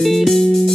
Beep.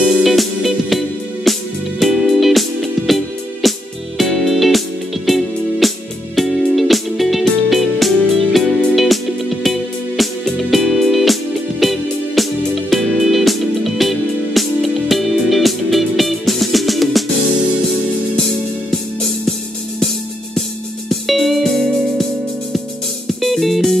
Thank